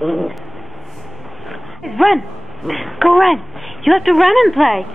Run! Go run! You have to run and play.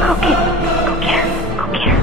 Go get. Go get. Go get.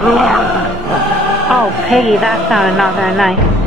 Go get. Oh, Piggy, that sounded not very nice.